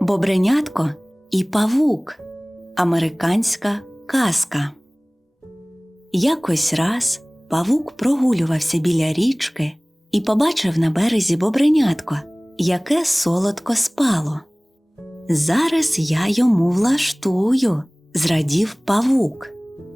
Бобренятко і павук. Американська казка. Якось раз павук прогулювався біля річки і побачив на березі бобренятко, яке солодко спало. Зараз я йому влаштую, зрадів павук.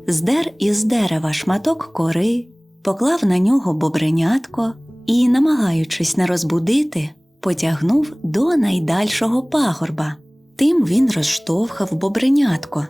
Здер із дерева шматок кори, поклав на нього бобренятко і, намагаючись не розбудити, потягнув до найдальшого пагорба. Тим він розштовхав бобренятко.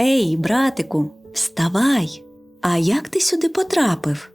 Ей, братику, вставай! А як ти сюди потрапив?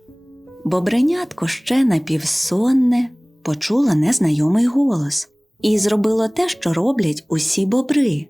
Бобренятко ще напівсонне почула незнайомий голос і зробило те, що роблять усі бобри.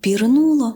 Пірнуло.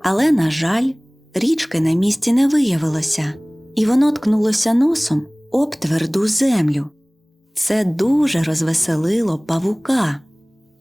Але, на жаль, річки на місці не виявилося, і воно ткнулося носом об тверду землю. Це дуже розвеселило павука.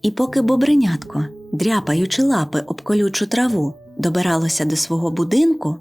І поки бобренятко, дряпаючи лапи об колючу траву, добиралося до свого будинку,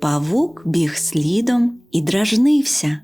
павук біг слідом і дражнився.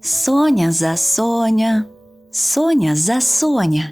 Соня за соня, соня за соня.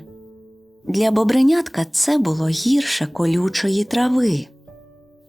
Для бобренятка це було гірше колючої трави.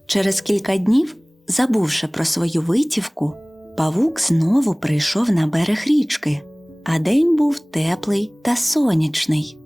Через кілька днів, забувши про свою витівку, павук знову прийшов на берег річки, а день був теплий та сонячний.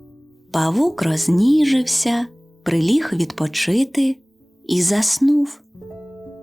Павук розніжився, приліг відпочити і заснув.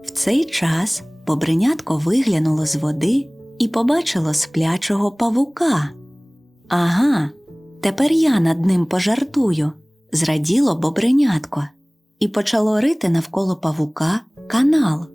В цей час бобренятко виглянуло з води і побачило сплячого павука. Ага, тепер я над ним пожартую, зраділо бобренятко, і почало рити навколо павука канал,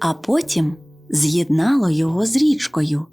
а потім з'єднало його з річкою.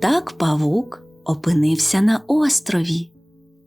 Так павук опинився на острові.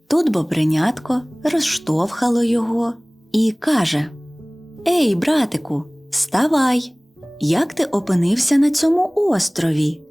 Тут бобренятко розштовхало його і каже Ей, братику, вставай! Як ти опинився на цьому острові?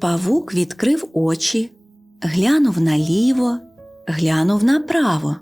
Павук відкрив очі, глянув наліво, глянув направо.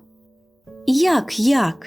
Як, як?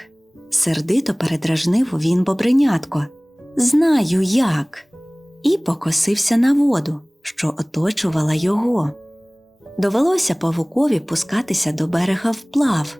сердито передражнив він бобренятко. Знаю як. І покосився на воду, що оточувала його. Довелося павукові пускатися до берега вплав.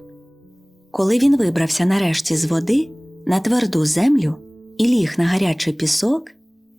Коли він вибрався нарешті з води на тверду землю і ліг на гарячий пісок,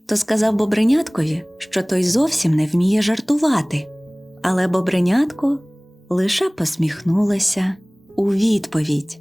то сказав бобреняткові, що той зовсім не вміє жартувати. Але бобренятко лише посміхнулося у відповідь.